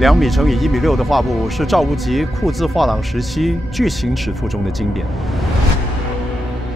两米乘以一米六的画布是赵无极库兹画廊时期巨型尺幅中的经典。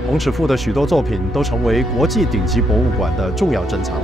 红尺幅的许多作品都成为国际顶级博物馆的重要珍藏。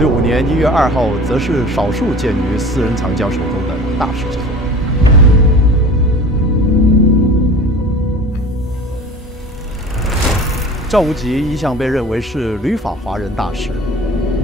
六五年一月二号，则是少数见于私人藏家手中的大师之作。赵无极一向被认为是旅法华人大师，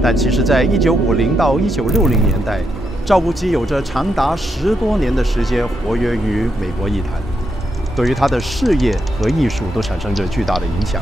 但其实，在一九五零到一九六零年代，赵无极有着长达十多年的时间活跃于美国艺坛，对于他的事业和艺术都产生着巨大的影响。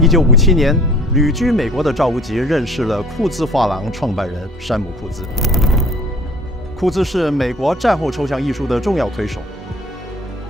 一九五七年。旅居美国的赵无极认识了库兹画廊创办人山姆·库兹。库兹是美国战后抽象艺术的重要推手，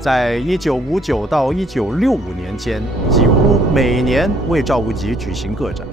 在1959到1965年间，几乎每年为赵无极举行个展，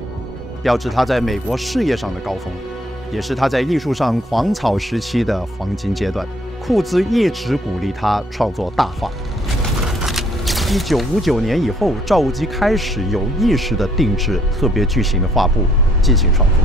标志他在美国事业上的高峰，也是他在艺术上狂草时期的黄金阶段。库兹一直鼓励他创作大画。一九五九年以后，赵无极开始有意识地定制特别巨型的画布进行创作，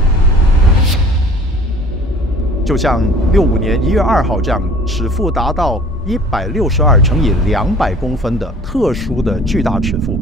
就像六五年一月二号这样尺幅达到一百六十二乘以两百公分的特殊的巨大尺幅，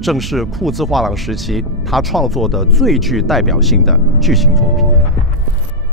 正是库兹画廊时期他创作的最具代表性的巨型作品。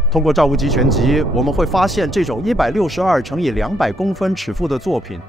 通过赵无极全集，我们会发现这种一百六十二乘以两百公分尺幅的作品。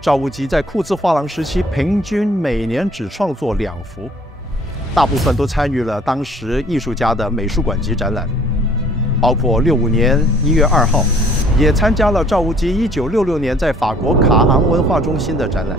赵无极在库兹画廊时期，平均每年只创作两幅，大部分都参与了当时艺术家的美术馆级展览，包括六五年一月二号，也参加了赵无极一九六六年在法国卡昂文化中心的展览。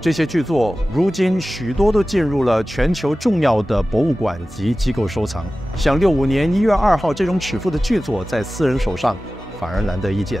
这些巨作如今许多都进入了全球重要的博物馆及机构收藏，像六五年一月二号这种尺幅的巨作，在私人手上反而难得一见。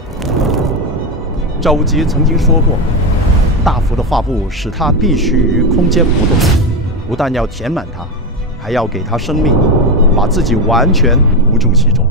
赵无极曾经说过：“大幅的画布使他必须于空间不动，不但要填满它，还要给它生命，把自己完全无住其中。”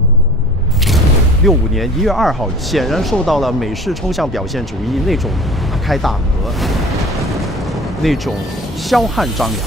六五年一月二号，显然受到了美式抽象表现主义那种大开大合、那种霄汉张扬、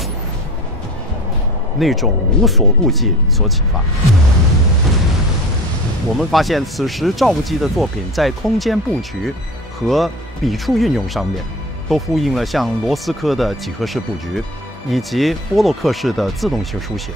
那种无所顾忌所启发。我们发现，此时赵无极的作品在空间布局。和笔触运用上面，都呼应了像罗斯科的几何式布局，以及波洛克式的自动性书写。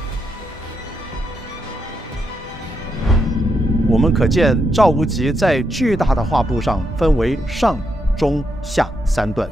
我们可见赵无极在巨大的画布上分为上、中、下三段，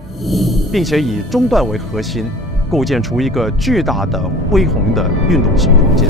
并且以中段为核心，构建出一个巨大的恢宏的运动性空间。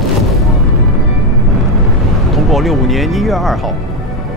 通过六五年一月二号，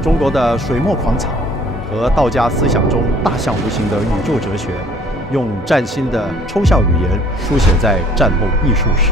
中国的水墨狂草。和道家思想中大象无形的宇宙哲学，用崭新的抽象语言书写在战后艺术史。